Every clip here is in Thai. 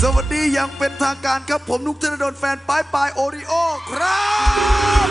สวัสดีอย่างเป็นทางการครับผมนุกธนดลแฟนปายปายโอริโอครับ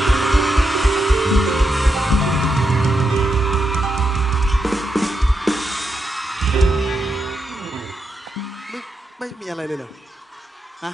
ไม่ไม่มีอะไรเลยเหรอฮะ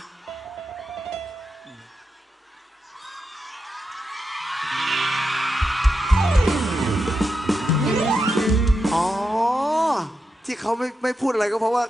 อ๋อ ที่เขาไม่ไม่พูดอะไรก็เพราะว่า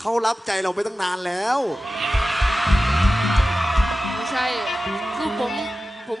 เขารับใจเราไปตั้งนานแล้ว ไม่ใช่ คือผม ผม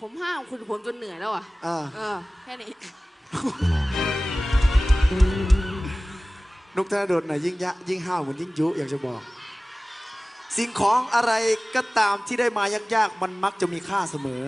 ผมห้ามคุณผมจนเหนื่อยแล้วอะ อ่า เออ แค่นี้ นุกธนดลนะยิ่งยะยิ่งห้าวเหมือนยิ่งยุอยากจะบอก สิ่งของอะไรก็ตามที่ได้มายากๆ มันมักจะมีค่าเสมอ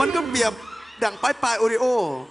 มันก็เปรียบดั่งป้ายปลายโอริโอ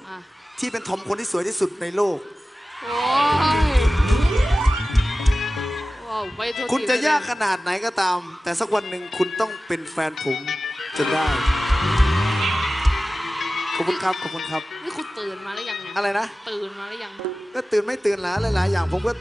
อะ ที่เป็นทอมคนที่สวยที่สุดในโลก โอ้ยว้าวไม่โทษทีคุณจะยากขนาดไหนก็ตาม แต่สักวันหนึ่งคุณต้องเป็นแฟนผมจนได้ ขอบคุณครับ ขอบคุณครับ นี่คุณตื่นมาแล้วยังเนี่ยอะไรนะ ตื่นมาแล้วยัง ก็ตื่นไม่ตื่นแล้วหลายๆอย่างผมก็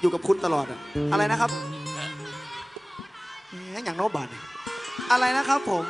อยู่กับคุณตลอดอะอะไรนะครับแหมอย่างโนบาทเนี่ยอะไรนะครับผม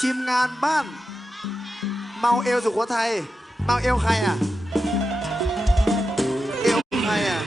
ทีมงานบ้าน เมาเอลสุโขทัยเมาเอลใครอะ เอลใครอะ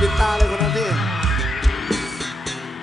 ปิดตาเลยคนนั้นพี่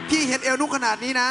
พี่เห็นเอลนุกขนาดนี้นะ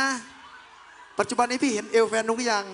ปัจจุบันนี้พี่เห็นเอลแฟนนุกหรือยัง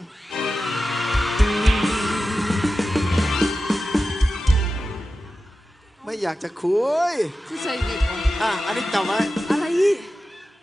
ไม่อยากจะคุยคือใส่ดิบวะอะ อันนี้จำไว้อะไร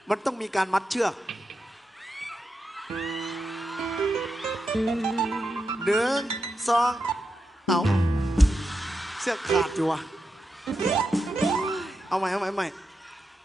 มันต้องมีการมัดเชือก หนึ่งสองเอาเสื้อขาดอยู่วะเอาใหม่เอาใหม่ใหม่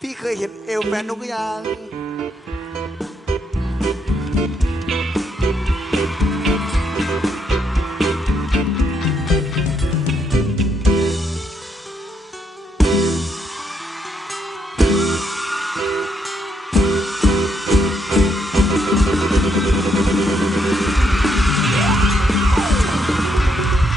พี่เคยเห็นเอวแฟนนุกยัง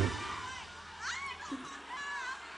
คุณครับ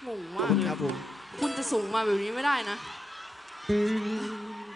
ขอบคุณครับงงขอมาบกคุณเลคยรับผม คุณจะส่งมาแบบนี้ไม่ได้นะ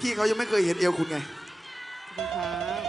พี่เขายังไม่เคยเห็นเอวคุณไง ขอบคุณครับ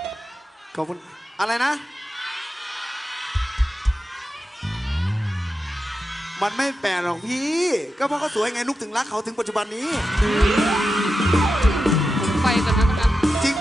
ขอบคุณ อะไรนะ มันไม่แปลกหรอกพี่ ก็เพราะเขาสวยไงนุกถึงรักเขาถึงปัจจุบันนี้ ผมไปกันนะกันจริ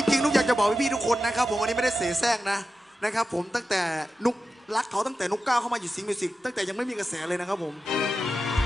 งจริงๆนุกอยากจะบอกพี่ๆทุกคนนะครับ ผมอันนี้ไม่ได้เสแสร้งนะนะครับ ผมตั้งแต่นุก รักเขาตั้งแต่นุกก้าวเข้ามาอยู่สิงห์มิวสิกตั้งแต่ยังไม่มีกระแสเลยนะครับผม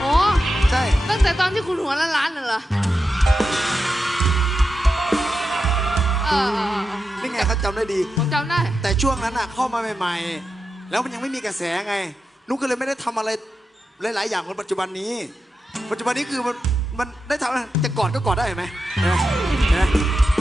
โอ้ใช่ ตั้งแต่ตอนที่คุณหัวล้านล้านๆน่ะเหรอเออเออเออนี่ไงเขาจำได้ดี ผมจำได้ แต่ช่วงนั้นอะเข้ามาใหม่ๆ แล้วมันยังไม่มีกระแสไง นุกก็เลยไม่ได้ทำอะไรหลายๆอย่างเหมือนปัจจุบันนี้ ปัจจุบันนี้คือมันมันได้ทำอะไรจะกอดก็กอดได้เห็นไหมเห็นไหมเห็นไหม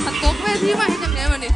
ถันตกเวทีมาให้จังเนี้ยวันนี้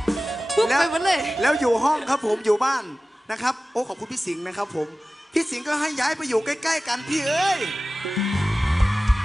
ปุ๊บแล้วไปหมดเลย แล้วอยู่ห้องครับผมอยู่บ้าน นะครับ โอ้ขอบคุณพี่สิงห์นะครับผม พี่สิงห์ก็ให้ย้ายไปอยู่ใกล้ ๆ กันพี่เอ้ย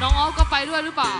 น้องออฟก็ไปด้วยหรือเปล่า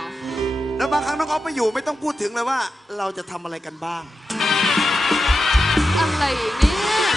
แล้วบางครั้งน้องออฟไปอยู่ไม่ต้องพูดถึงเลยว่า เราจะทำอะไรกันบ้าง อะไรเนี่ย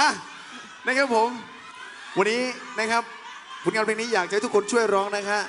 อะนะครับผม วันนี้นะครับผลงานเพลงนี้อยากจะให้ทุกคนช่วยร้องนะคะ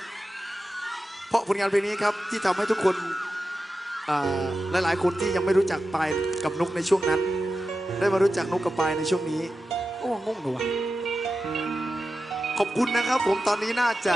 เพราะผลงานเพลงนี้ครับที่ทำให้ทุกคนอ่า หลายๆคนที่ยังไม่รู้จักปายกับนุกในช่วงนั้น ได้มารู้จักนุกกับปายในช่วงนี้ โอ้งงหนูขอบคุณนะครับผมตอนนี้น่าจะ